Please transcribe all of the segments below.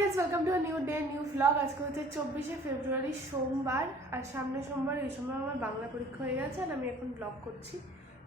Guys welcome to new day new vlog আজকে হচ্ছে চব্বিশে ফেব্রুয়ারি, সোমবার। আর সামনে সোমবার, এই সময় আমার বাংলা পরীক্ষা হয়ে গেছে আর আমি এখন ব্লগ করছি।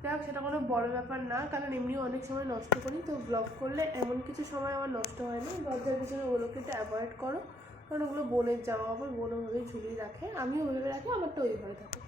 যাই হোক, সেটা কোনো বড় ব্যাপার না, কারণ এমনিও অনেক সময় নষ্ট করি। তো ব্লগ করলে এমন কিছু সময় আমার নষ্ট হয় না। দরজার পিছনে ওগুলোকে একটু অ্যাভয়েড করো। কারণ ওগুলো বোনের জামা কাপড়, বোন ওভাবেই ঝুলিয়ে রাখে। আমিও ওইভাবে রাখি, আমারটা ওইভাবে থাকে।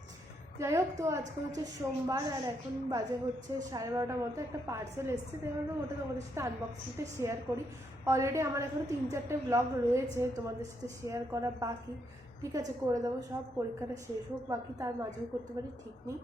যাই হোক, তো আজকে হচ্ছে সোমবার আর এখন বাজে হচ্ছে সাড়ে বারোটার মতো। একটা পার্সেল এসছে, তাই ওটা তোমাদের সাথে আনবক্সিংটা শেয়ার করি। অলরেডি আমার এখনও তিন চারটে ব্লগ রয়েছে, তোমাদের সাথে শেয়ার করা বাকি। ঠিক আছে, করে দেবো, সব পরীক্ষাটা শেষ হোক, বাকি তার মাঝেও করতে পারি, ঠিক নেই।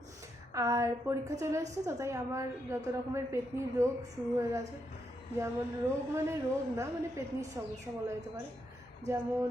আর পরীক্ষা চলে এসছে তো, তাই আমার যত রকমের পেতনির রোগ শুরু হয়ে গেছে। যেমন রোগ মানে রোগ না মানে পেতনির সমস্যা বলা যেতে পারে। যেমন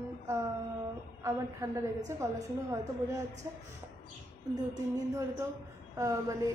আমার ঠান্ডা লেগেছে, গলা শুনে হয়তো বোঝা যাচ্ছে। দু, তিন দিন ধরে তো মানে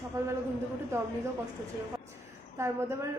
সকালবেলা ঘুম থেকে উঠে দম নিতেও কষ্ট ছিল। তার মধ্যে আবার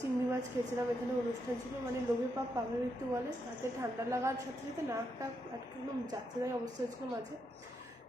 চিংড়ি মাছ খেয়েছিলাম, এখানে অনুষ্ঠান ছিল মানে লোভে পাপ পাগল একটু বলে, তাতে ঠান্ডা লাগার সাথে সাথে নাকটা একদম তাই অবস্থা হয়েছিল মাঝে।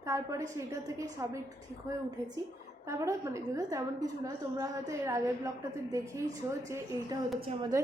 তারপরে সেইটা থেকে সবই ঠিক হয়ে উঠেছি। তারপরে মানে যদিও তেমন কিছু না তোমরা হয়তো এর আগের ব্লগটাতে দেখেইছো যে এইটা হচ্ছে আমাদের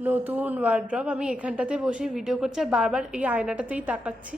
নতুন ওয়ার্ড্রপ আমি এখানটাতে বসে ভিডিও করছি আর বারবার এই আয়নাটাতেই তাকাচ্ছি।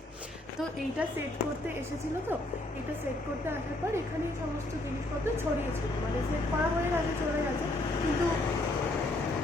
তো এইটা সেট করতে এসেছিল তো? এটা সেট করতে আসার পর এখানে সমস্ত জিনিসপত্র ছড়িয়েছিল মানে সেট করা হয়ে গেছে, চলে গেছে। কিন্তু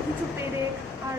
কিছু পেরেক আর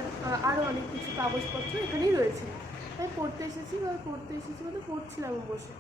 আরও অনেক কিছু কাগজপত্র এখানেই রয়েছে। তাই পড়তে এসেছি এবার পড়তে এসেছি বলে পড়ছিলাম বসে।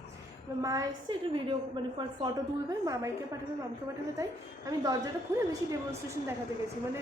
মা এসছে একটু ভিডিও মানে ফটো তুলবে মামাইকে পাঠাবে, মামকে পাঠাবে, তাই আমি দরজাটা খুলে বেশি ডেমনস্ট্রেশন দেখাতে গেছি। মানে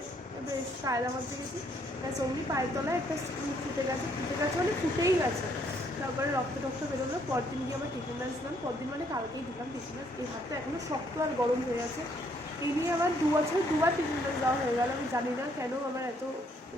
বেশ কায়দা মারতে গেছি, ব্যাস অমনি পায়ের একটা ফুটে গেছে ফুটে গেছে মানে ফুটেই গেছে। তারপরে রক্ত টক্ত বেরোলো, পরদিন গিয়ে আমার টিফিন লাঞ্চ দিলাম, পরদিন মানে কালকেই দিলাম টিফিন লাঞ্চ এই হাতটা এখনও শক্ত আর গরম হয়ে আছে। এই নিয়ে আমার দু বছর দুবার টিফিন লাঞ্চ দেওয়া হয়ে গেল, আমি জানি না কেন আমার এত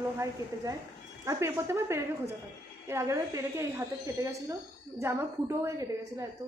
লোহায় কেটে যায়। আর পে করতে আমার পেরেকে খোঁজা পায় এর আগের বার পেরেকে এই হাতে কেটে গেছিল জামা ফুটো হয়ে কেটে গেছিল, এত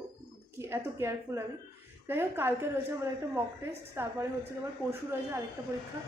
এত কেয়ারফুল আমি। যাই হোক, কালকে রয়েছে আমার একটা মক টেস্ট তারপরে হচ্ছে আমার পরশু রয়েছে আরেকটা পরীক্ষা,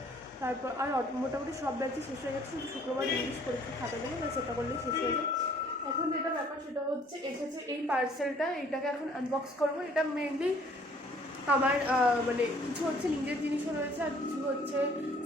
তারপর আর মোটামুটি সব ব্যাচই শেষ হয়ে গেছে, শুধু শুক্রবার ইংলিশ পরীক্ষা খাতা নেই ব্যাস সেটা করলেই শেষ হয়ে যায়। এখন যেটা ব্যাপার সেটা হচ্ছে, এসেছে এই পার্সেলটা এইটাকে এখন আনবক্স করব, এটা মেনলি আমার মানে কিছু হচ্ছে নিজের জিনিসও রয়েছে আর কিছু হচ্ছে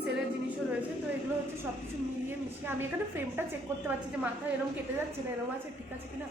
সেলের জিনিসও রয়েছে। তো এগুলো হচ্ছে সব কিছু মিলিয়ে মিশিয়ে আমি এখানে ফ্রেমটা চেক করতে পারছি যে মাথা এরকম কেটে যাচ্ছে না এরকম আছে, ঠিক আছে কিনা?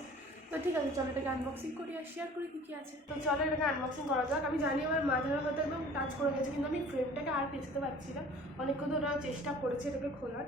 তো ঠিক আছে, চলো এটাকে আনবক্সিং করি আর শেয়ার করি কী কী আছে। তো চলো এটাকে আনবক্সিং করা যাক। আমি জানি আমার মাথার হয়তো একদম টাচ করে গেছে, কিন্তু আমি ফ্রেমটাকে আর পেছাতে পারছি না। অনেকক্ষণ ধরে চেষ্টা করেছে এটাকে খোলার।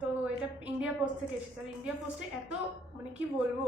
তো এটা ইন্ডিয়া পোস্ট থেকে এসেছে। আর ইন্ডিয়া পোস্টে এত মানে কি বলব,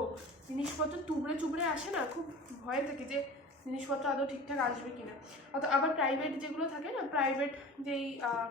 জিনিসপত্র তুবড়ে চুবড়ে আসে না, খুব ভয় থাকে যে জিনিসপত্র আদৌ ঠিকঠাক আসবে কিনা। অত আবার প্রাইভেট যেগুলো থাকে না প্রাইভেট যেই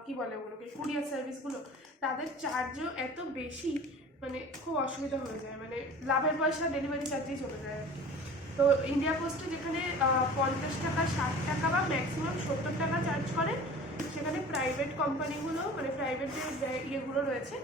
কি বলে ওগুলোকে কুরিয়ার সার্ভিসগুলো তাদের চার্জও এত বেশি মানে খুব অসুবিধা হয়ে যায়। মানে লাভের পয়সা ডেলিভারি চার্জেই চলে যায় আর কি। তো ইন্ডিয়া পোস্টে যেখানে পঞ্চাশ টাকা, ষাট টাকা বা ম্যাক্সিমাম সত্তর টাকা চার্জ করে সেখানে প্রাইভেট কোম্পানিগুলো মানে প্রাইভেট যে ইয়েগুলো রয়েছে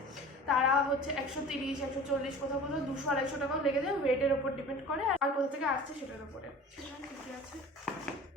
তারা হচ্ছে একশো তিরিশ একশো চল্লিশ কোথাও কোথাও দুশো আড়াইশো টাকাও লেগে যায় ওয়েটের ওপর ডিপেন্ড করে আর কোথা থেকে আসছে সেটার উপরে। ঠিকই আছে?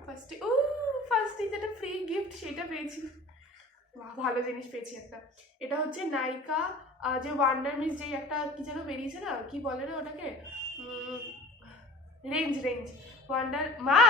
ফার্স্টে ও ফার্স্টে যেটা ফ্রি গিফট সেটা পেয়েছি। ভালো জিনিস পেয়েছি একটা। এটা হচ্ছে আহ, যে ওয়ান্ডার মিস যে একটা কি যেন বেরিয়েছে না কি বলে না ওটাকে? রেঞ্জ রেঞ্জ ওয়ান্ডার মা!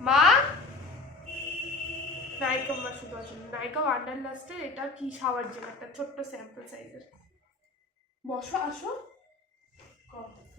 মা! নাইকা মা শুধু আছে নাইকা ওয়ান্ডার লাস্টের এটা কি শাওয়ার জেল একটা ছোট্ট স্যাম্পল সাইজের বসো, আসো।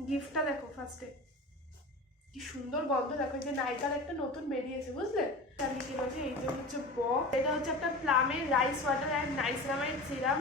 গিফটটা দেখো ফার্স্টে কি সুন্দর গন্ধ, দেখো যে নাইকার একটা নতুন বেরিয়েছে, বুঝলে? তার নিচে রয়েছে এই যে হচ্ছে বক এটা হচ্ছে একটা প্লামের rice water and niacinamide serum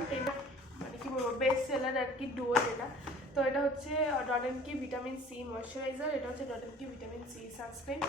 মানে কি বলব বেস্ট সেলার আর কি ডোজ এটা তো এটা হচ্ছে ডটেন কি ভিটামিন সি ময়শ্চারাইজার এটা হচ্ছে Dot and Key vitamin C sunscreen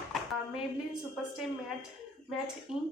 Maybelline super stay matte matte ink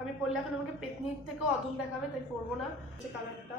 আমি পড়লে এখন আমাকে পেতনির থেকেও অদম দেখাবে, তাই পরবো না। যে কালারটা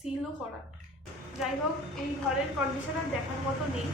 সিলও করা। যাই হোক, এই ঘরের কন্ডিশন আর দেখার মতো নেই।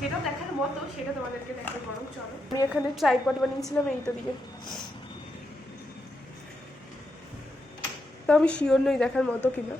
যেটা দেখার মতো, সেটা তোমাদেরকে দেখার বরং চলো। আমি এখানে ট্রাইপড বানিয়েছিলাম এইটা দিয়ে। তো আমি শিওর নই দেখার মতো কিনা।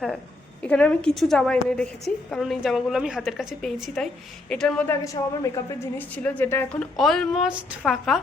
হ্যাঁ। এখানে আমি কিছু জামা এনে রেখেছি, কারণ এই জামাগুলো আমি হাতের কাছে পেয়েছি তাই। এটার মধ্যে আগে সব আমার মেকআপের জিনিস ছিল, যেটা এখন অলমোস্ট ফাঁকা।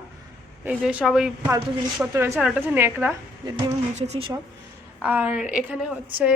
এই যে সব এই ফালতু জিনিসপত্র রয়েছে, আর ওটা হচ্ছে ন্যাকড়া, যেটি আমি মুছেছি সব। আর এখানে হচ্ছে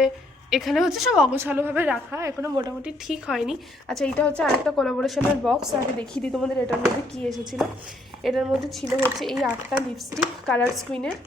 এখানে হচ্ছে সব অগোছালোভাবে রাখা, এখনও মোটামুটি ঠিক হয়নি। আচ্ছা এটা হচ্ছে আরেকটা কোলাবোরেশনের বক্স আগে দেখিয়ে দিই তোমাদের এটার মধ্যে কী এসেছিল। এটার মধ্যে ছিল হচ্ছে এই আটটা লিপস্টিক কালার স্ক্রিনের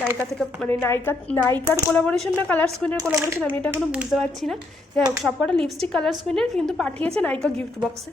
নাইকা থেকে মানে নাইকা নাইকার কোলাবোরেশন না কালার স্কুইনের কোলাবোরেশন আমি এটা এখনও বুঝতে পারছি না। যাই হোক, সবকটা লিপস্টিক কালার স্কুইনের কিন্তু পাঠিয়েছে নাইকা গিফট বক্সে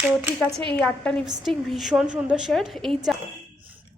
তো ঠিক আছে, এই আটটা লিপস্টিক ভীষণ সুন্দর শেড এই চা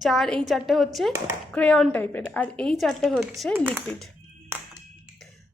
চার, এই চারটে হচ্ছে ক্রেয়ন টাইপের আর এই চারটে হচ্ছে লিকুইড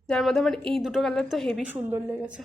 যার মধ্যে আমার এই দুটো কালার তো হেভি সুন্দর লেগেছে।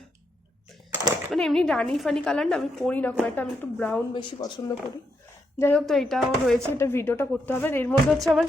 মানে এমনি রানি ফানি কালার না, আমি পরি না খুব একটা, আমি একটু ব্রাউন বেশি পছন্দ করি। যাই হোক, তো এটাও রয়েছে, এটা ভিডিওটা করতে হবে। এর মধ্যে হচ্ছে আমার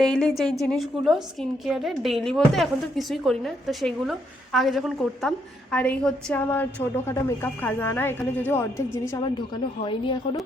ডেইলি যেই জিনিসগুলো স্কিন কেয়ারে ডেইলি বলতে এখন তো কিছুই করি না, তো সেইগুলো আগে যখন করতাম। আর এই হচ্ছে আমার ছোটোখাটো মেকআপ খাজানা, এখানে যদি অর্ধেক জিনিস আমার ঢোকানো হয়নি এখনও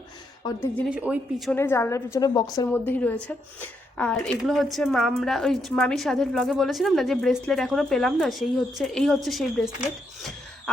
অর্ধেক জিনিস ওই পিছনে, জানলার পিছনে বক্সের মধ্যেই রয়েছে। আর এগুলো হচ্ছে মামরা, ওই মামি সাধের ব্লগে বলেছিলাম না যে ব্রেসলেট এখনও পেলাম না, সেই হচ্ছে, এই হচ্ছে সেই ব্রেসলেট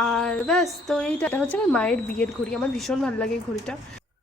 আর ব্যাস, তো এইটা হচ্ছে আমার মায়ের বিয়ের ঘড়ি, আমার ভীষণ ভালো লাগে ঘড়িটা।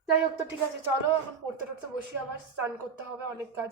যাই হোক তো ঠিক আছে চলো এখন পড়তে টড়তে বসি আবার স্নান করতে হবে অনেক কাজ।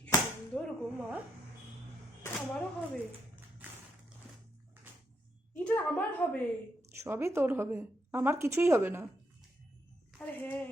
কি সুন্দর গো মা আমারও হবে। এটা আমার হবে। সবই তোর হবে আমার কিছুই হবে না। আরে হ্যাঁ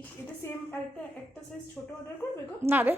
ইস, এটা সেম একটা একটা সাইজ ছোট অর্ডার করবে গো? না রে।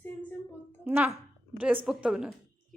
সেম সেম পড়তো না ড্রেস পরতে হবে না।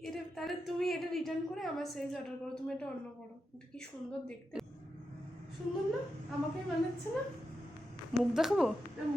এটা তাহলে তুমি এটা রিটার্ন করে আমার সাইজ অর্ডার করো তুমি এটা অন্য করো। এটা কি সুন্দর দেখতে। সুন্দর না? আমাকে মানাচ্ছে না? মুখ দেখাবো?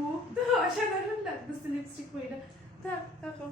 মুখ তো অসাধারণ লাগতেছে লিপস্টিক না থাক থাকো।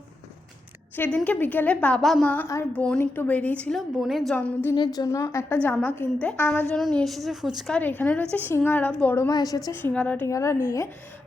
সেদিনকে বিকেলে বাবা, মা আর বোন একটু বেরিয়েছিল। বোনের জন্মদিনের জন্য একটা জামা কিনতে। আমার জন্য নিয়ে এসেছে ফুচকার এখানে রয়েছে সিঙ্গারা। বড় মা এসেছে সিঙ্গারা টিঙ্গারা নিয়ে।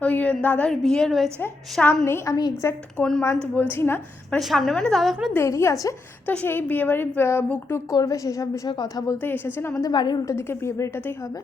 ওই দাদার বিয়ে রয়েছে। সামনেই, আমি এক্স্যাক্ট কোন মান্থ বলছি না মানে সামনে মানে দাদা এখনও দেরি আছে। তো সেই বিয়েবাড়ি বুক টুক করবে, সেসব বিষয়ে কথা বলতেই এসেছেন আমাদের বাড়ির উল্টো দিকে বিয়েবাড়িটাতেই হবে।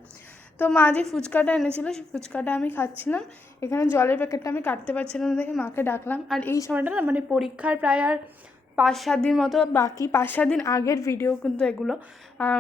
তো মা যে ফুচকাটা এনেছিল সেই ফুচকাটা আমি খাচ্ছিলাম। এখানে জলের প্যাকেটটা আমি কাটতে পারছিলাম না দেখে মাকে ডাকলাম। আর এই সময়টা না মানে পরীক্ষার প্রায় আর পাঁচ সাত দিন মতো বাকি, পাঁচ সাত দিন আগের ভিডিও কিন্তু এগুলো।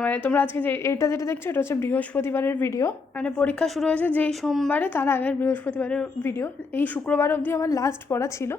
মানে তোমরা আজকে যে, এটা যেটা দেখছ, এটা হচ্ছে বৃহস্পতিবারের ভিডিও মানে পরীক্ষা শুরু হয়েছে যেই সোমবারে, তার আগের বৃহস্পতিবারের ভিডিও এই শুক্রবার অবধি আমার লাস্ট পড়া ছিল।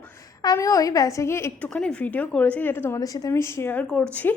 আমি ওই ব্যাচে গিয়ে একটুখানি ভিডিও করেছি, যেটা তোমাদের সাথে আমি শেয়ার করছি।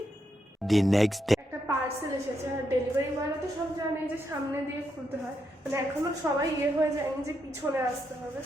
পার্সেল এসেছে আর ডেলিভারি বয়রা তো সব জানে যে সামনে দিয়ে খুলতে হয়। মানে এখনও সবাই ইয়ে হয়ে যায়নি যে পিছনে আসতে হবে।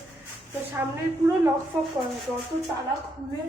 তো সামনের পুরো লক ফক করা অত তালা খুলে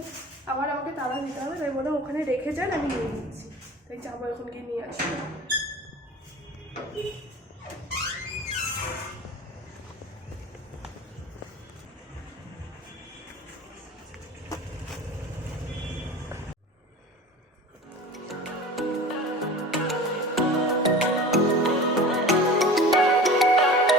আবার আমাকে তালা দিতে হবে, তাই বললাম ওখানে রেখে যান, আমি নিয়ে নিচ্ছি। তাই যাব এখন গিয়ে নিয়ে আসব।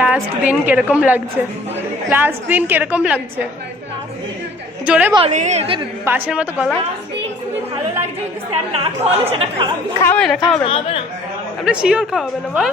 লাস্ট দিন কীরকম লাগছে? লাস্ট দিন কীরকম লাগছে? জোরে বলে এদের বাসের মতো গলা। খাওয়াবে না। খাওয়াবে না। হবে না আমরা শিওর খাওয়াবে না। বল।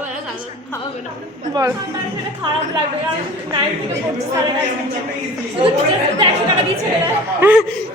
বল খারাপ লাগবে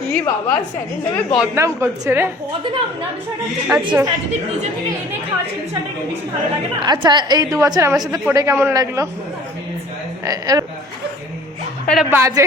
ই বাবা স্যারের নামে বদনাম করছে রে। আচ্ছা। একটু আচ্ছা এই দু বছর আমার সাথে পড়ে কেমন লাগল? এ- এ- এটা বাজে।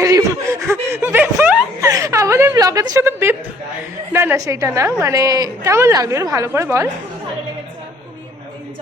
আমাদের ব্লগে তো শুধু বেপ না না সেইটা না মানে কেমন লাগল একটু ভালো করে বল ভালো লেগেছে খুবই এনজয় করেছি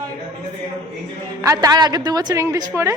আর তার আগের দু বছর ইংলিশ পড়ে?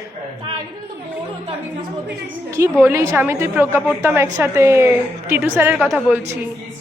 কি বলিস? আমি তুই প্রজ্ঞা পড়তাম একসাথে। টিটু স্যারের কথা বলছি।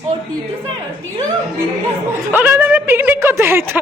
ও টিটু স্যার? টিটু বিন্দাস ওখানে আমরা পিকনিক করতে ওখানে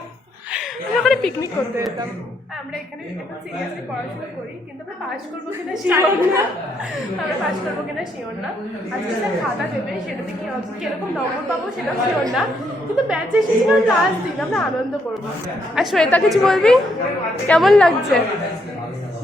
পিকনিক করতে যেতাম। আমরা এখানে এখন সিরিয়াসলি পড়াশোনা করি কিন্তু আমরা পাস করব কিনা শিওর না। আমরা পাস করব কিনা শিওর না। আজকে স্যার খাতা দেবে সেটাতে কি কীরকম নম্বর পাবো সেটা শিওর না। কিন্তু ব্যাচে এসেছিলাম লাস্ট দিন আমরা আনন্দ করব। আর শ্বেতা কিছু বলবি? কেমন লাগছে?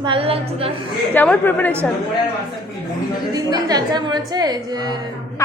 ভালো লাগছে না কেমন প্রিপারেশন দিন দিন যাচ্ছে মনে হচ্ছে যে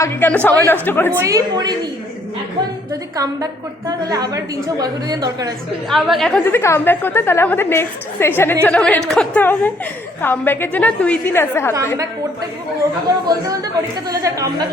আগে কেন সময় নষ্ট করেছি? বই পড়িনি। এখন যদি কাম ব্যাক করতে হয় তাহলে আবার তিনশো বছরের দিন দরকার আছে। আবার এখন যদি কাম ব্যাক করতে হয়, তাহলে আমাদের নেক্সট সেশনের জন্য ওয়েট করতে হবে। কাম ব্যাকের জন্য দুই দিন আছে কাম হাতে। ব্যাক করতে বলতে বলতে পরীক্ষা চলে যায় কাম ব্যাক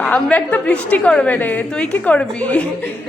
কাম ব্যাক তো বৃষ্টি করবে রে তুই কি করবি?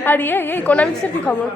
আর ইয়ে এই কোনামিক্সের কি খবর?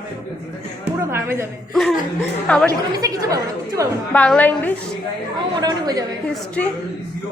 পুরো ভাবে যাবে। আমার ইকোনমিক্সে কিছু পাবো না কিছু পাবো না। বাংলা ইংলিশ? আমার মোটামুটি হয়ে যাবে। হিস্ট্রি?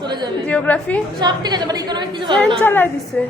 চলে যাবে। জিওগ্রাফি? সব ঠিক আছে বাট ইকোনমিক্স কিছু পাবো ফ্যান চালাই দিছে।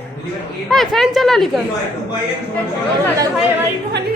হ্যাঁ ফ্যান চালালি কেন? ভাই এবার একটুখানি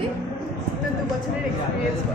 দু বছরের এক্সপিরিয়েন্স হলো।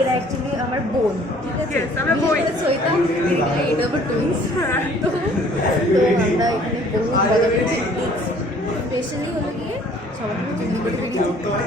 এরা অ্যাকচুয়ালি আমার বোন ঠিক আছে? Yes, আমরা বোন। সইতা এটা আমার টুইন্স তো তো আমরা এখানে বহু মজা করেছি স্পেশালি হলো গিয়ে সবার কিছু জিজ্ঞেস করে গেছি।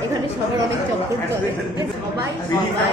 এখানে সবার অনেক চক্কর চলে সবাই সবাই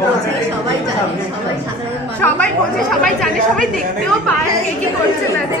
বোঝে সবাই জানে সবাই সাধারণ সবাই বোঝে সবাই জানে সবাই দেখতেও পায় কি করছে ম্যাচে।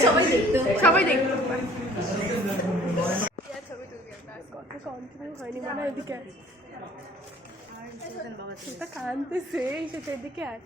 সবাই দেখতে সবাই পায় কথা কন্টিনিউ হয়নি মানে এদিকে আয়। সেটা কাঁদতেছে সেটা এদিকে আয়।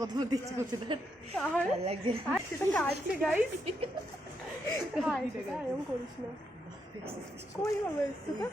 কথা বলতে ইচ্ছে করছে না আর লাগছে আর সেটা গাইস এরকম করিস না। কই বাবা এসছে তো?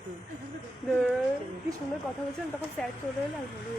কি সুন্দর কথা বলছিলাম তখন স্যার চলে এলো আর বলে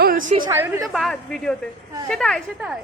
ও সে সায়নিটা বাদ ভিডিওতে। সেটাই সেটাই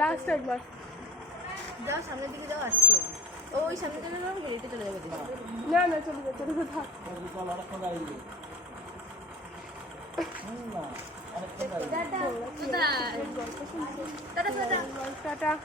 লাস্ট একবার। যাও সামনের দিকে যাও আসছে। ওই সামনে চলে যাব হেঁটে চলে যাবে না না চলে যা চলে যা থাক।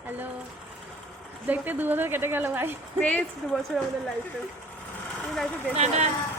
হ্যালো। দেখতে দু বছর কেটে গেল ভাই। বেস্ট দু বছর আমাদের লাইফে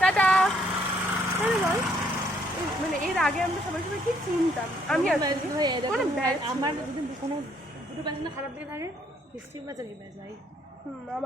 টাটা। বল মানে এর আগে আমরা সবাই সবাই কি চিনতাম? আমি আমার যদি কোনো দুটো খারাপ দিকে থাকে হিস্ট্রি ভাই।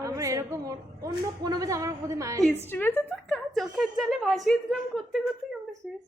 আমার এরকম অন্য কোনো আমার প্রতি মায়ের হিস্ট্রি তো চোখের জলে ভাসিয়ে দিলাম করতে করতেই আমরা শেষ।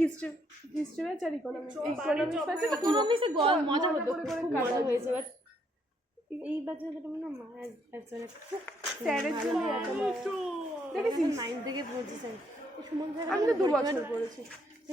হিস্ট্রি হিস্ট্রি ম্যাচ আর ইকোনমিক্স ইকোনমিক্স ম্যাচে মজা মজা হতো খুব মজা হয়েছে বাট এই ব্যাচে তো মায়ের ব্যাচে স্যারের জন্য এত মজা। দেখেছিস? নাইন থেকে পড়ছি সুমন স্যার আমি তো দু বছর পড়েছি।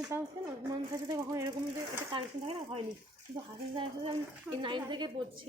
তাও কেন সুমন সাথে কখনো এরকম যে একটা কানেকশন থাকে না হয়নি। কিন্তু হাসিন স্যারের সাথে আমি এই নাইন থেকে পড়ছি।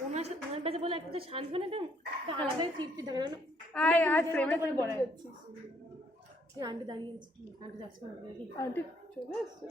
ওনার সাথে ওনার ব্যাচে বলে একটা শান্তি একদম আলাদাই তৃপ্তি থাকে না আয় আয় ফ্রেমে করে পড়ে আন্টি দাঁড়িয়ে আছে আন্টি যাচ্ছে আন্টি। চলে এসছে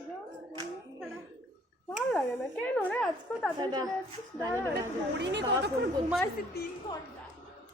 ভালো লাগে না কেন রে? আজকেও তাড়াতাড়ি চলে যাচ্ছিস দাঁড়া।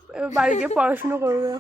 এবার বাড়ি গিয়ে পড়াশুনো করবে।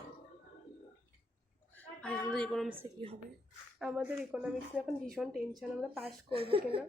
আর আমাদের ইকোনমিক্সে কী হবে? আমাদের ইকোনমিক্স এখন ভীষণ টেনশন আমরা পাস করব কিনা?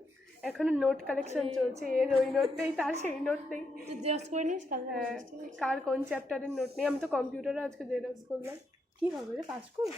এখনও নোট কালেকশন চলছে এর ওই নোট নেই তার সেই নোট নেই। জেরক্স করে নিস হ্যাঁ কার। কোন চ্যাপ্টারের নোট নেই? আমি তো কম্পিউটারে আজকে জেরক্স করলাম। কি হবে রে পাস করব?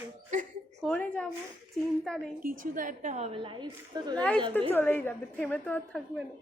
করে যাব চিন্তা নেই। কিছু তো একটা হবে লাইফ তো চলে লাইফ তো চলেই যাবে থেমে তো আর থাকবে না।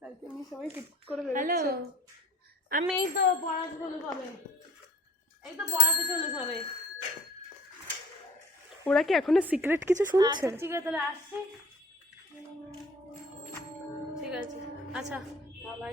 তাই জন্য সবাই কিট করে হ্যালো আমি এই তো পড়াতে চলে হবে এই তো পড়াতে চলে হবে ওরা কি এখনও সিক্রেট কিছু শুনছে? আচ্ছা ঠিক আছে তাহলে আসছি। ঠিক আছে। আচ্ছা বাবা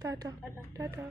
টাটা টাটা। টাটা।